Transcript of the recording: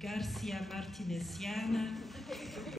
Garcia Martinesiana,